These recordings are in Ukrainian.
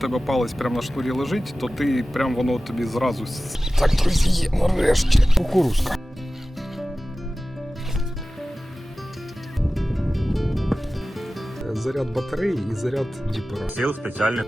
тебе палець прямо на шнурі лежить, то ти прям воно тобі зразу. Так, друзі, є, нарешті. Кукурузка. Заряд батареї і заряд діпера. Сил спеціальних.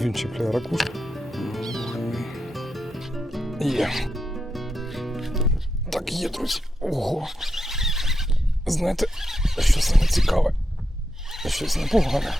Він чіпляє ракушку. Є. Так, є, друзі. Ого. Знаєте, що саме цікаве? Щось непогане.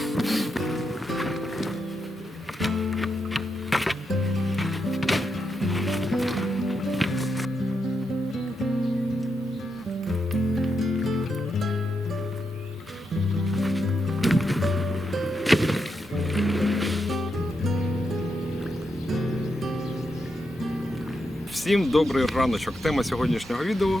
Всім добрий раночок. Тема сьогоднішнього відео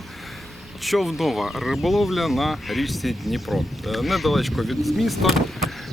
човнова риболовля на річці Дніпро. Е, Недалечко від міста.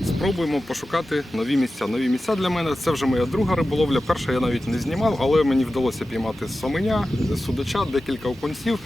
Спробуємо пошукати нові місця. Нові місця для мене це вже моя друга риболовля. Перша я навіть не знімав, але мені вдалося піймати соменя, судача, декілька окунців.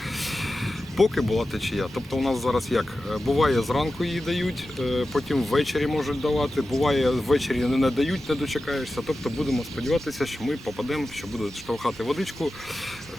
Поки була течія. Тобто у нас зараз як Е, буває зранку її дають, е, потім ввечері можуть давати, буває ввечері не надають, не дочекаєшся. Тобто будемо сподіватися, що ми попадемо, що будуть штовхати водичку,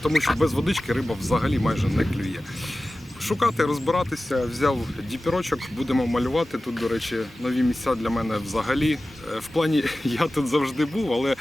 тому що без водички риба взагалі майже не клює. Шукати, розбиратися, взяв діпірочок, будемо малювати. Тут, до речі, нові місця для мене взагалі. Е, В плані я тут завжди був, але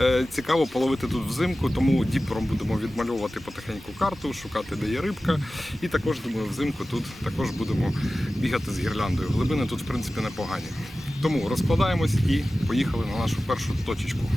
е, цікаво половити тут взимку, тому діпером будемо відмальовувати потихеньку карту, шукати, де є рибка. І також думаю, взимку тут також будемо бігати з гірляндою. Глибини тут, в принципі, непогані. Тому розкладаємось і поїхали на нашу першу точечку.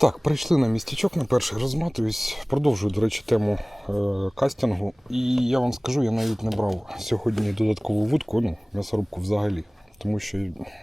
Так, прийшли на містечок на перший, розматуюсь. Продовжую, до речі, тему е, кастингу. І я вам скажу, я навіть не брав сьогодні додаткову вудку, ну, м'ясорубку взагалі. Тому що,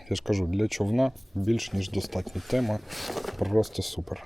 я ж кажу, для човна більш ніж достатня тема. Просто супер.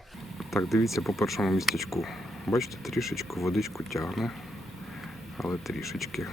Так, дивіться по першому містечку. Бачите, трішечку водичку тягне, але трішечки.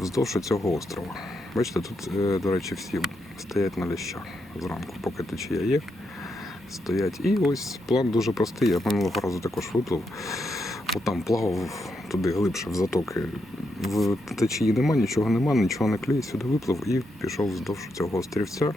Вздовж цього острова. Бачите, тут, е, до речі, всі стоять на лящах зранку, поки течія є стоять. І ось план дуже простий. Я минулого разу також виплив. Отам плавав туди глибше в затоки. В течії нема, нічого нема, нічого не клює, сюди виплив і пішов вздовж цього острівця.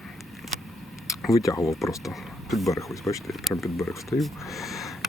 Витягував просто під берег. Ось бачите, я прямо під берег стою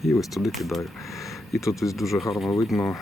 і ось туди кидаю. І тут ось дуже гарно видно,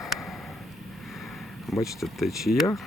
бачите, течія.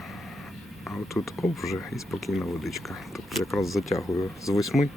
А отут оп вже і спокійна водичка. Тобто якраз затягую з восьми,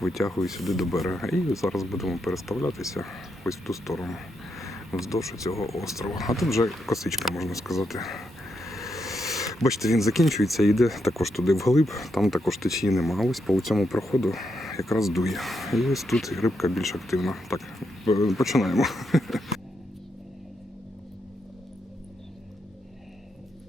витягую сюди до берега. І зараз будемо переставлятися ось в ту сторону, вздовж цього острова. А тут вже косичка, можна сказати. Бачите, він закінчується і йде також туди вглиб, там також течії нема. А ось по цьому проходу якраз дує. І ось тут рибка більш активна. Так, починаємо.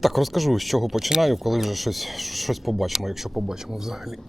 Так, розкажу, з чого починаю, коли вже щось, щось побачимо, якщо побачимо взагалі.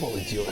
Полетіли.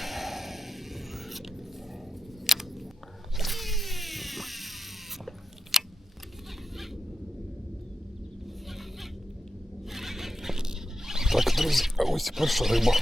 Так, друзі, ось перша риба.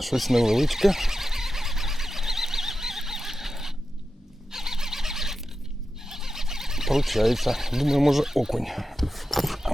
Щось невеличке. Получається. Думаю, може окунь.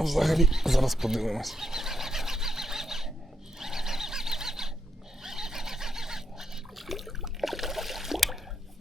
Взагалі зараз подивимось.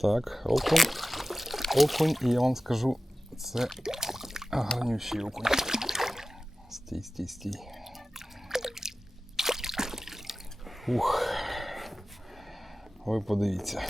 Так, окунь. Окунь, і я вам скажу, це гарнющий окунь. Стій, стій, стій. Ух. Ви подивіться.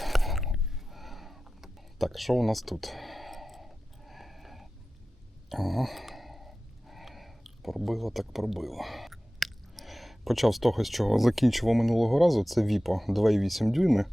Так, що у нас тут? Ага. Пробило так пробило. Почав з того, з чого закінчував минулого разу, це Віпо 2,8 дюйми.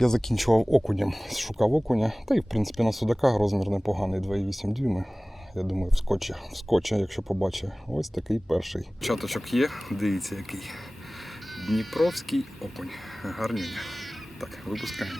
Я закінчував окунем, шукав окуня, та й в принципі на судаках розмір непоганий 2,8 дюйми. Я думаю, вскоче, вскоче, якщо побачить. Ось такий перший. Чаточок є, дивіться який. Дніпровський окунь. Гарнюня. Так, випускаємо.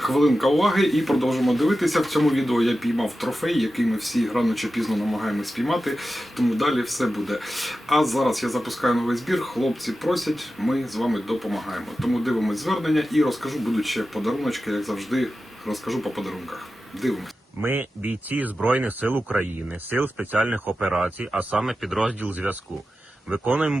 Хвилинка уваги і продовжимо дивитися. В цьому відео я піймав трофей, який ми всі рано чи пізно намагаємось спіймати, тому далі все буде. А зараз я запускаю новий збір. Хлопці просять, ми з вами допомагаємо. Тому дивимось звернення і розкажу, будуть ще подаруночки, як завжди, розкажу по подарунках. Дивимось. Ми бійці Збройних сил України, сил спеціальних операцій, а саме підрозділ зв'язку. Виконуємо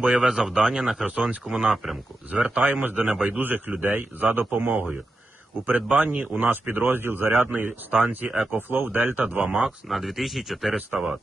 бойове завдання на Херсонському напрямку. Звертаємось до небайдужих людей за допомогою. У придбанні у наш підрозділ зарядної станції EcoFlow Delta 2 Max на 2400 Вт.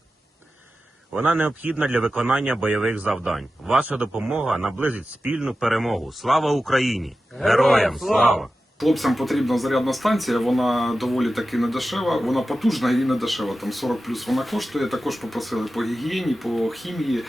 Вона необхідна для виконання бойових завдань. Ваша допомога наблизить спільну перемогу. Слава Україні! Героям слава! Хлопцям потрібна зарядна станція, вона доволі таки недешева, вона потужна і недешева. Там 40 плюс вона коштує. Також попросили по гігієні, по хімії.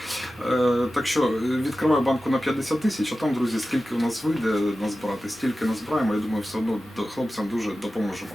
Е, так що е, відкриваю банку на 50 тисяч, а там, друзі, скільки у нас вийде назбирати, стільки назбираємо. Я думаю, все одно хлопцям дуже допоможемо.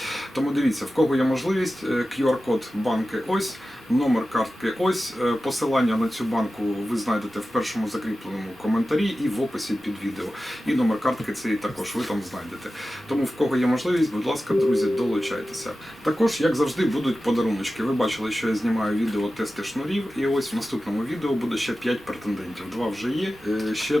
Тому дивіться, в кого є можливість, е, QR-код банки ось, номер картки ось. Е, Посилання на цю банку ви знайдете в першому закріпленому коментарі і в описі під відео. І номер картки цей також ви там знайдете. Тому в кого є можливість, будь ласка, друзі, долучайтеся. Також, як завжди, будуть подаруночки. Ви бачили, що я знімаю відео тести шнурів, і ось в наступному відео буде ще 5 претендентів. Два вже є, е, ще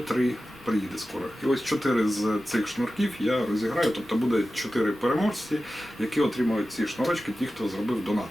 3 приїде скоро. І ось 4 з цих шнурків я розіграю, тобто буде 4 переможці, які отримають ці шнурочки, ті, хто зробив донат.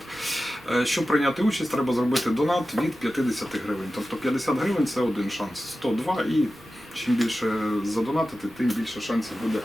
Е, Щоб прийняти участь, треба зробити донат від 50 гривень. Тобто 50 гривень це один шанс, 102 і чим більше задонатити, тим більше шансів буде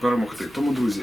перемогти. Тому, друзі,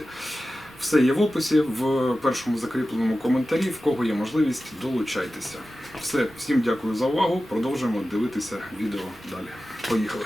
все є в описі, в першому закріпленому коментарі. В кого є можливість, долучайтеся. Все, всім дякую за увагу. Продовжуємо дивитися відео далі. Поїхали.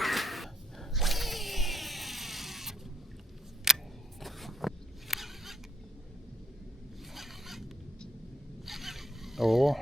О,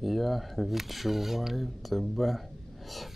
я відчуваю тебе.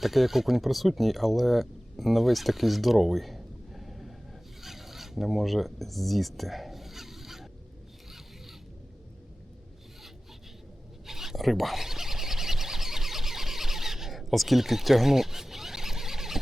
Такий як окунь присутній, але не весь такий здоровий. Не може з'їсти. Риба. Оскільки тягну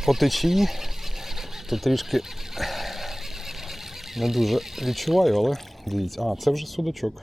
по течії, то трішки не дуже відчуваю, але дивіться, а, це вже судачок.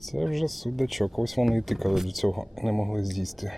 Це вже судачок. Ось вони і тикали до цього, не могли з'їсти.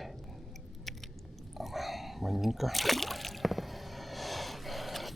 Манюнька.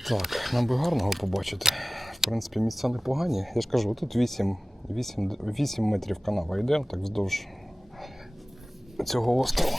Так, нам би гарного побачити. В принципі, місця непогані. Я ж кажу, тут 8, 8, 8 метрів канава йде, так вздовж цього острова.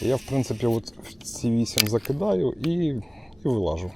Я, в принципі, от ці 8 закидаю і, і вилажу.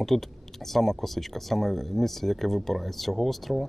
Отут сама косичка, саме місце, яке випирає з цього острова.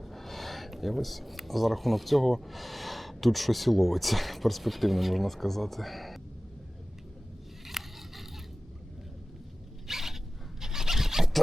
І ось за рахунок цього тут щось і ловиться. Перспективно можна сказати.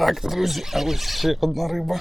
Так, друзі, а ось ще одна риба.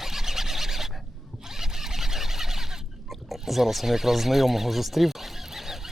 Зараз я якраз знайомого зустрів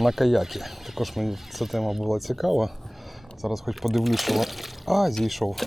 на каякі. Також мені ця тема була цікава. Зараз хоч подивлюсь, що воно. А, зійшов.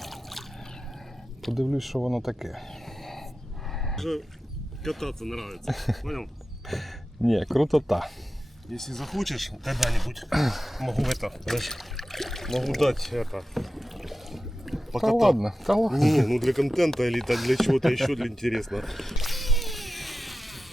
Подивлюсь, що воно таке. Уже кататься нравится. Понял? Ні, крутота. Если захочешь, когда-нибудь могу это, могу дать это. Та Покатать. ладно, та ладно. Не, ну для контента или так для чего-то еще для интересного.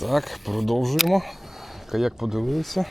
Так, продовжуємо. Каяк подивилися.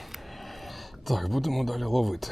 Так, будемо далі ловити.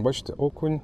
Бачите, окунь,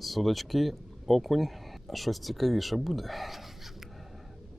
судачки, окунь. Щось цікавіше буде.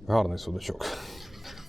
Гарний судачок.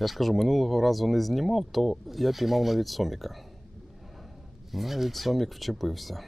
Я ж кажу, минулого разу не знімав, то я піймав навіть соміка. Навіть сомік вчепився.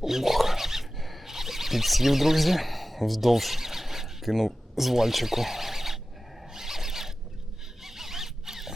Ух. Підсів, друзі, вздовж кинув з вальчику.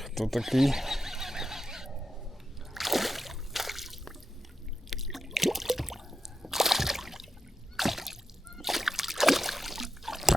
Хто такий?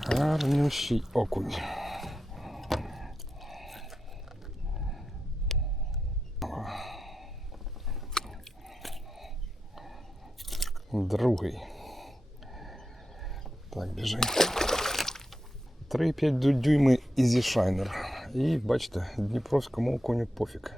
Гарнющий окунь. Другий. Так, біжи. 3,5 дю- дюйми Easy Shiner. І бачите, Дніпровському окуню пофіг.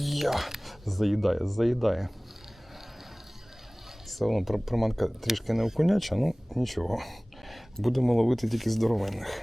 Я. Заїдає, заїдає. Все одно пр- приманка трішки не окуняча, ну нічого. Будемо ловити тільки здоровенних.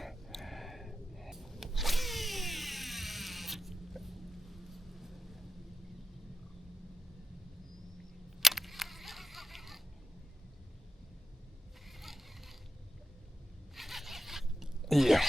Є.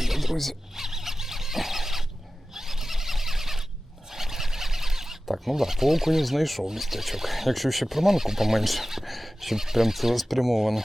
Є, друзі. Так, ну так, да, по окуню знайшов містечок. Якщо ще приманку поменше, щоб прям цілеспрямовано.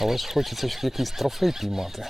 Але ж хочеться ж якийсь трофей піймати.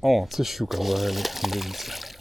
О, це щука взагалі, дивіться.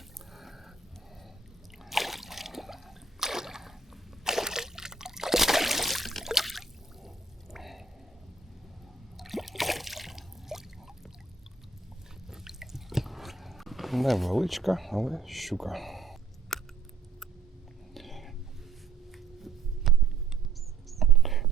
Невеличка, але щука.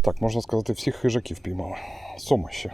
Так, можна сказати, всіх хижаків піймала. Сома ще.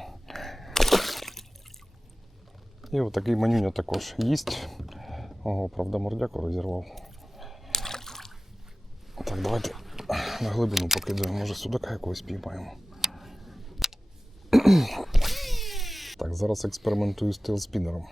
І отакий манюня також їсть. Ого, правда, мордяку розірвав. Так, давайте на глибину покидаємо, може судака якогось піймаємо. Так, зараз експериментую з тейлспінером.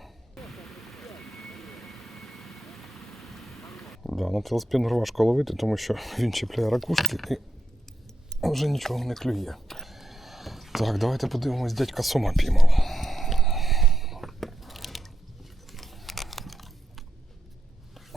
Да, на телспінер важко ловити, тому що він чіпляє ракушки і вже нічого не клює. Так, давайте подивимось, дядька Сома піймав.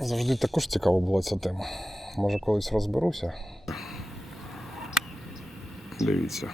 Завжди також цікава була ця тема. Може колись розберуся. Дивіться.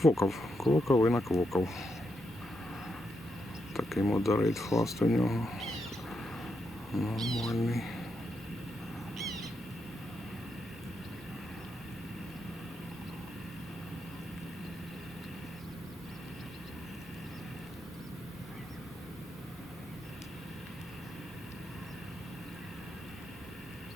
Квокав. Квокав і наквокав. Такий модерейт фаст у нього. Нормальний.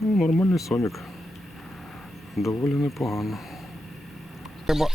Ну, нормальний сомік. Доволі непогано. Треба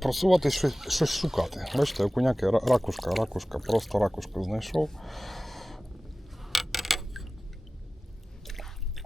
просувати щось, щось шукати. Бачите, окуняки ра- ракушка, ракушка, просто ракушку знайшов.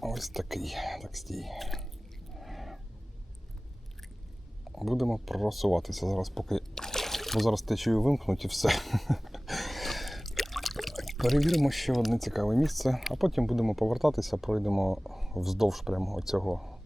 Ось такий. Так стій. Будемо просуватися зараз, поки. Бо зараз течію вимкнуть і все. Перевіримо ще одне цікаве місце, а потім будемо повертатися, пройдемо вздовж прямо цього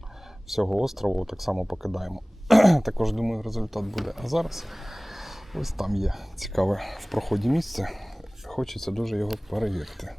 всього острову, так само покидаємо. Також думаю, результат буде. А зараз ось там є цікаве в проході місце. Хочеться дуже його перевірити.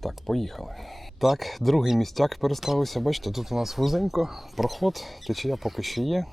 Так, поїхали. Так, другий містяк переставився. Бачите, тут у нас вузенько, проход, течія поки що є.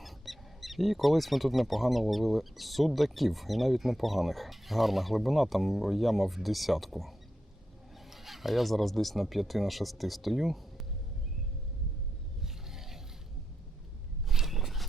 І колись ми тут непогано ловили судаків, і навіть непоганих. Гарна глибина, там яма в десятку. А я зараз десь на 5 на 6 стою.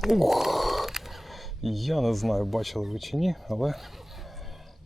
Ух! Я не знаю, бачили ви чи ні, але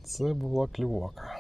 це була клювака.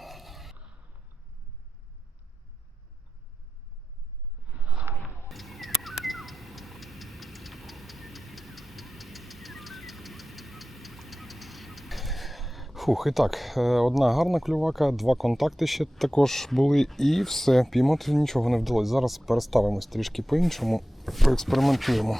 Фух, і так, е, одна гарна клювака, два контакти ще також були, і все, піймати нічого не вдалося. Зараз переставимось трішки по-іншому, поекспериментуємо.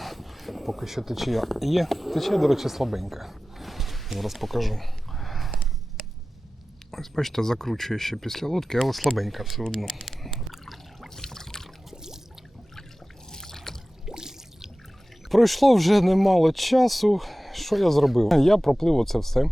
Поки що течія є. Течія, до речі, слабенька. Зараз покажу. Ось бачите, закручує ще після лодки, але слабенька все одно. Пройшло вже немало часу. Що я зробив? Я проплив оце все.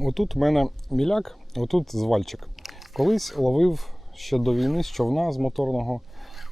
Отут в мене міляк, отут звальчик. Колись ловив ще до війни з човна з моторного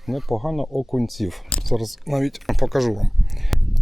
непогано окунців. Зараз навіть покажу вам.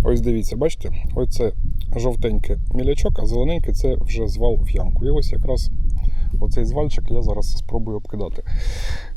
Ось дивіться, бачите? Ось це жовтенький мілячок, а зелененький це вже звал в ямку. І ось якраз оцей звальчик я зараз спробую обкидати.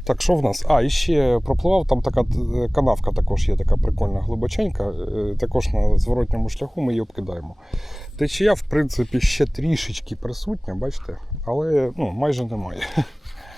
Так, що в нас? А, і ще пропливав, там така е, канавка також є, така прикольна глибоченька. Е, Також на зворотньому шляху ми її обкидаємо. Течія, в принципі, ще трішечки присутня, бачите, але ну, майже немає.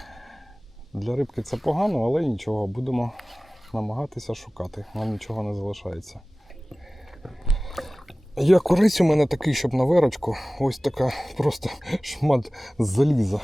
Для рибки це погано, але нічого, будемо намагатися шукати. Нам нічого не залишається. Я користь у мене такий, щоб на вирочку. Ось така просто шмат заліза.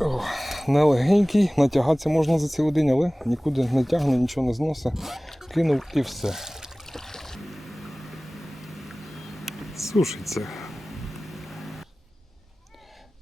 Ох, Нелегенький, натягатися можна за цілий день, але нікуди не тягне, нічого не зносить. Кинув і все. Сушиться.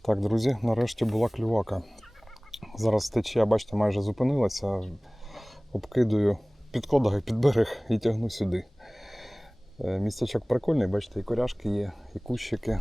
Так, друзі, нарешті була клювака. Зараз течія, бачите, майже зупинилася. Обкидую під кодага, під берег і тягну сюди. Е, Містечок прикольний, бачите, і коряшки є, і кущики.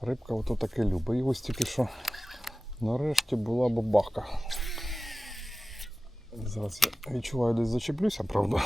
Рибка ото таке любить. І ось тільки що нарешті була бабахка. Зараз я відчуваю, десь зачеплюся, правда.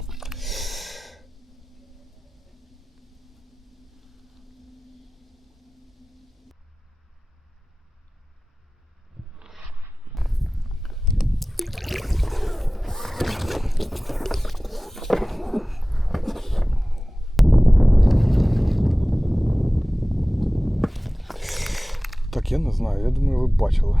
Так, я не знаю, я думаю, ви бачили.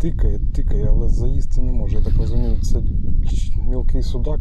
Тикає, тикає, але заїсти не може. Я так розумію, це мілкий судак.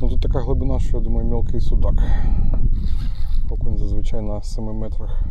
Ну тут така глибина, що я думаю, мілкий судак. Окунь зазвичай на 7 метрах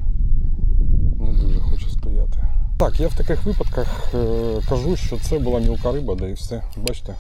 не дуже хоче стояти. Так, я в таких випадках е, кажу, що це була мілка риба, да і все. Бачите,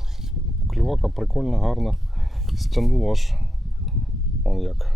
клювака прикольна, гарна. Стягнула аж Он як.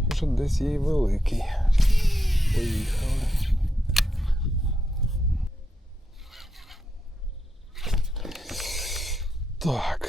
Може десь є великий. Поїхали. Так.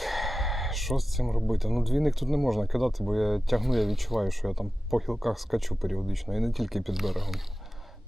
Що з цим робити? Ну, двійник тут не можна кидати, бо я тягну, я відчуваю, що я там по гілках скачу періодично. І не тільки під берегом.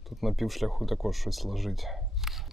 Тут на півшляху також щось лежить.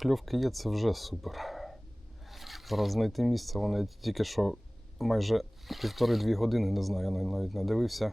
Кльовки є, це вже супер. Зараз знайти місце, вони тільки що майже півтори-дві години, не знаю, я навіть не дивився.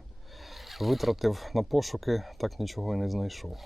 Витратив на пошуки, так нічого і не знайшов.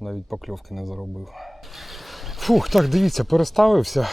Навіть покльовки не заробив. Фух, так, дивіться, переставився.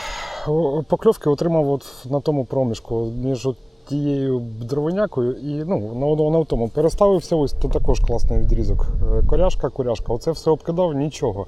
Покльовки отримав от на тому проміжку між тією дровинякою і ну, на, на тому. Переставився, ось то також класний відрізок. Е, Коряшка, коряшка. Оце все обкидав, нічого.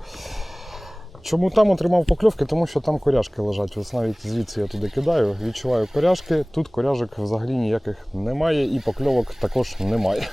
Чому там отримав покльовки? Тому що там коряшки лежать. Ось навіть звідси я туди кидаю, відчуваю коряшки. Тут коряжок взагалі ніяких немає і покльовок також немає.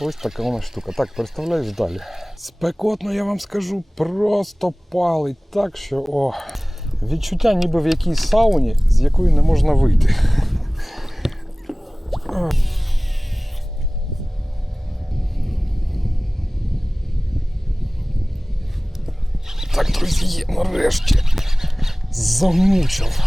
Ось така вона штука. Так, представляєш далі. Спекотно, я вам скажу, просто палить так, що о. Відчуття ніби в якійсь сауні, з якої не можна вийти. Так, друзі, нарешті замучив.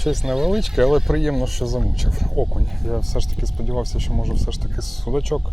Щось невеличке, але приємно, що замучив. Окунь. Я все ж таки сподівався, що може все ж таки судачок.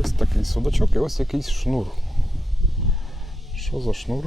Ось такий судачок і ось якийсь шнур. Що за шнур?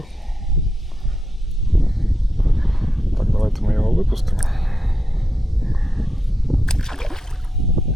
Так, давайте ми його випустимо.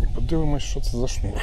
І подивимось, що це за шнур.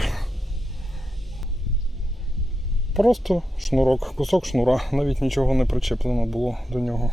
Просто шнурок, кусок шнура, навіть нічого не причеплено було до нього.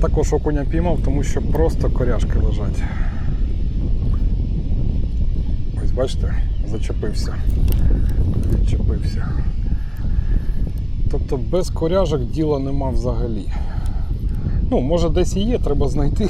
Також окуня піймав, тому що просто коряшки лежать. Ось бачите, зачепився. Відчепився. Тобто без коряжок діла нема взагалі. Ну, може десь і є, треба знайти.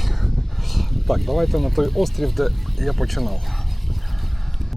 Так, давайте на той острів, де я починав.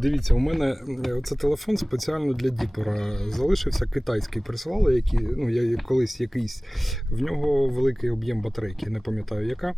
Дивіться, у мене е, це телефон спеціально для діпера. Залишився китайський. Присилали, які, ну, я колись якийсь. В нього великий об'єм батарейки, не пам'ятаю яка.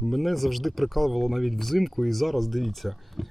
Мене завжди прикалувало навіть взимку, і зараз дивіться, е,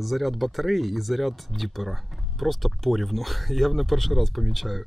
заряд батареї і заряд діпера. Просто порівну. Я не перший раз помічаю.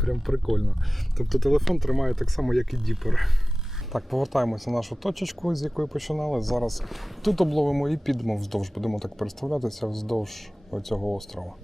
Прям прикольно. Тобто телефон тримає так само, як і діпер. Так, повертаємося на нашу точечку, з якої починали. Зараз тут обловимо і підемо вздовж. Будемо так переставлятися вздовж цього острова.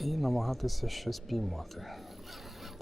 і намагатися щось піймати.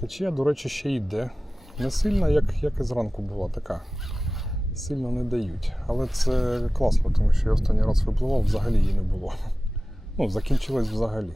Течія, до речі, ще йде. Не сильна, як, як і зранку була, така. Сильно не дають. Але це класно, тому що я останній раз випливав, взагалі її не було. Ну, закінчилось взагалі.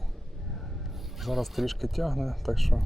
Зараз трішки тягне, так що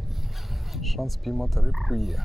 шанс піймати рибку є.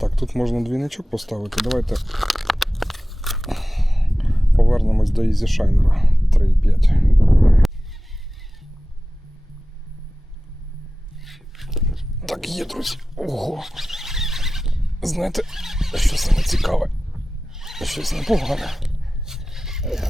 Так, тут можна двійничок поставити. Давайте повернемось до Easy Shiner 3.5. Так, є, друзі. Ого. Знаєте, що саме цікаве? Щось непогане.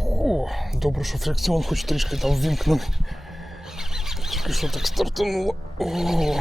О, добре, що фрикціон хоч трішки там ввімкнений. Тільки що так стартануло. О.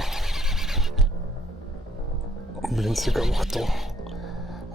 Блін, цікаво хто.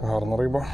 Гарна риба.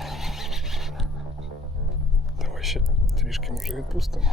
Давай ще трішки може відпустимо.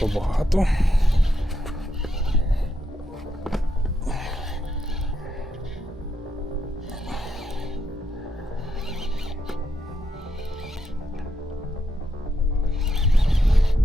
То багато.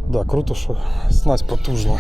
Да, круто, що снасть потужна.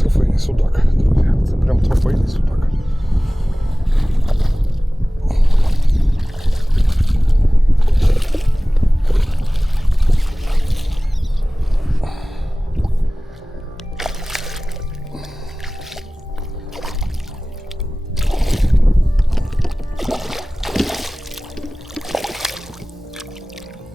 Трофейний судак, друзі. Це прям трофейний судак.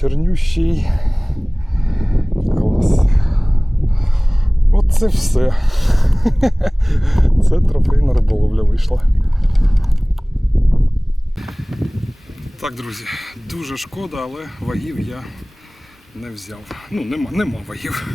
Чернющий. Клас. Оце все. Це трофейна риболовля вийшла. Так, друзі, дуже шкода, але вагів я не взяв. Ну, нема, нема вагів.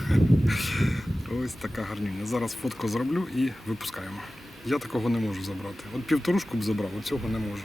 Ось така гарнюня. Зараз фотку зроблю і випускаємо. Я такого не можу забрати. От півторушку б забрав, а цього не можу.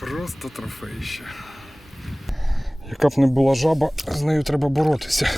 Просто трофеїще. Яка б не була жаба, з нею треба боротися.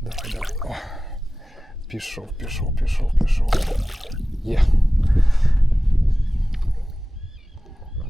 Давай, давай. О. Пішов, пішов, пішов, пішов. Є.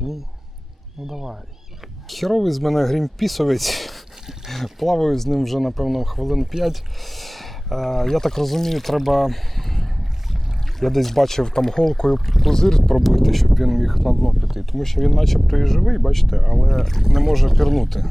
Ні. Ну давай. Херовий з мене грімпісовець. Плаваю з ним вже, напевно, хвилин 5. Е, я так розумію, треба. Я десь бачив там голкою пузир пробити, щоб він міг на дно піти. Тому що він начебто і живий, бачите, але не може пірнути.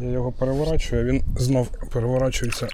Я його переворачую, а він знов переворачується.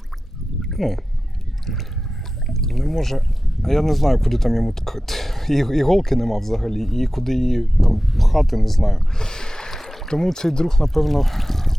Ну, не може. А я не знаю, куди там йому так. І, іголки нема взагалі, і куди її там пхати, не знаю. Тому цей друг, напевно,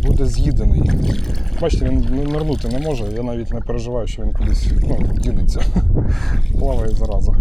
буде з'їдений. Бачите, він нирнути не може, я навіть не переживаю, що він кудись ну, дінеться. Плаває зараза.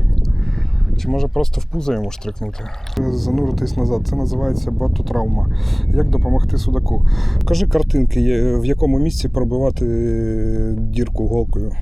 Чи може просто в пузо йому штрикнути? Зануритись назад. Це називається батотравма. Як допомогти судаку? Кажи картинки, в якому місці пробивати е, дірку голкою.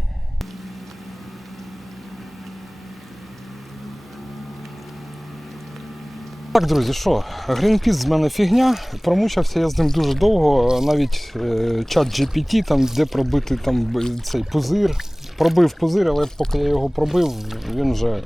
Так, друзі, що? Грінпіс з мене фігня. Промучався я з ним дуже довго. Навіть е, чат GPT, там, де пробити там, цей пузир. Пробив пузир, але поки я його пробив, він вже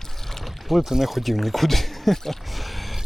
плити не хотів нікуди.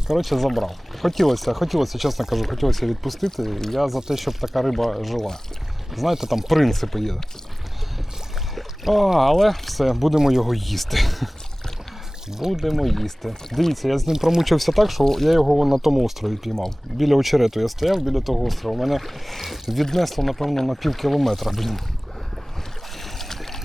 Коротше, забрав. Хотілося, хотілося, чесно кажу, хотілося відпустити. Я за те, щоб така риба жила. Знаєте, там принципи є. А, але все, будемо його їсти. Будемо їсти. Дивіться, я з ним промучився так, що я його на тому острові піймав. Біля очерету я стояв біля того острова. Мене віднесло, напевно, на пів кілометра, блін.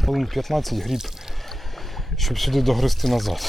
Хвилин 15 гріб, щоб сюди догрести назад.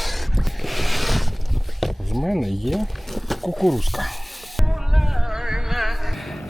В мене є кукурузка.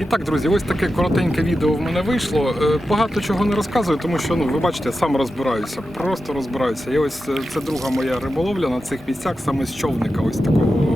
І так, друзі, ось таке коротеньке відео в мене вийшло. Е, Багато чого не розказую, тому що ну, ви бачите, сам розбираюся, просто розбираюся. І ось е, це друга моя риболовля на цих місцях, саме з човника, ось такого,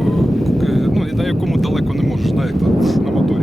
е, ну, на якому далеко не можеш, знаєте, на моторі.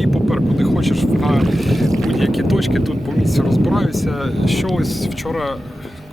І попер, куди хочеш на будь-які точки, тут по місці розбираюся. Що ось вчора,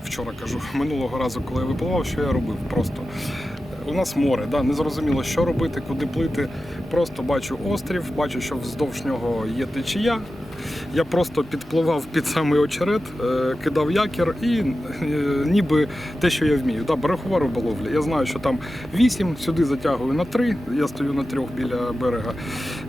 вчора кажу, минулого разу, коли я випливав, що я робив просто. У нас море, да, не зрозуміло, що робити, куди плити. Просто бачу острів, бачу, що вздовж нього є течія. Я просто підпливав під самий очерет, е, кидав якір і е, ніби те, що я вмію. Да, берегова риболовля. Я знаю, що там 8, сюди затягую на 3, я стою на трьох біля берега.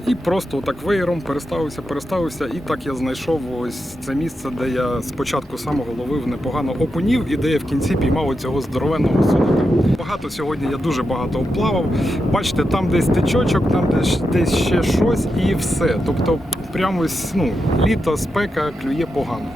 І просто отак веєром переставився, переставився. І так я знайшов ось це місце, де я спочатку самого ловив непогано окунів і де я в кінці піймав оцього здоровенного судака. Багато сьогодні я дуже багато оплавав. Бачите, там десь течочок, там десь, десь ще щось і все. Тобто, прямо ось, ну, літо, спека клює погано.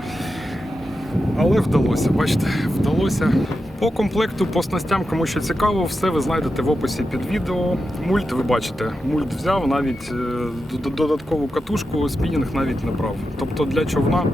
Але вдалося, бачите, вдалося. По комплекту, по снастям, кому що цікаво, все ви знайдете в описі під відео. Мульт ви бачите, мульт взяв, навіть е, додаткову катушку, спінінг навіть не брав. Тобто для човна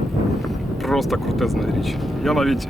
просто крутезна річ. Я навіть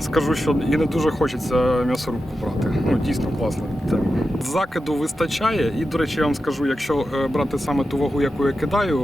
скажу, що і не дуже хочеться м'ясорубку брати. Ну, дійсно класна тема. Закиду вистачає, і, до речі, я вам скажу, якщо е, брати саме ту вагу, яку я кидаю,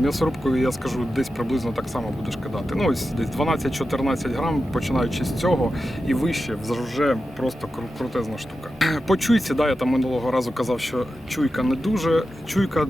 м'ясорубкою я скажу, десь приблизно так само будеш кидати. Ну, ось десь 12-14 грам, починаючи з цього і вище, вже просто кру- крутезна штука. По чуйці, да, я там минулого разу казав, що чуйка не дуже. Чуйка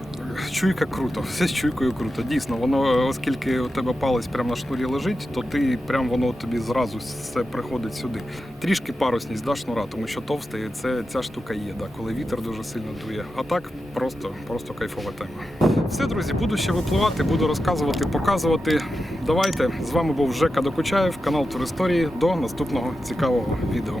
Чуйка круто, все з чуйкою круто. Дійсно, воно, оскільки у тебе палець прямо на шнурі лежить, то ти прям воно тобі зразу все приходить сюди. Трішки парусність да, шнура, тому що товстий, це ця штука є, да, коли вітер дуже сильно дує. А так просто, просто кайфова тема. Все, друзі, буду ще випливати, буду розказувати, показувати. Давайте з вами був Жека Докучаєв, канал Туристорії. До наступного цікавого відео.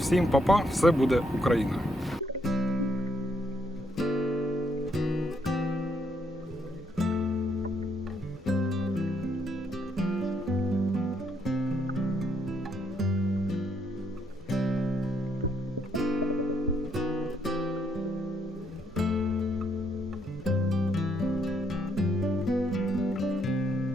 Всім па-па, все буде Україна!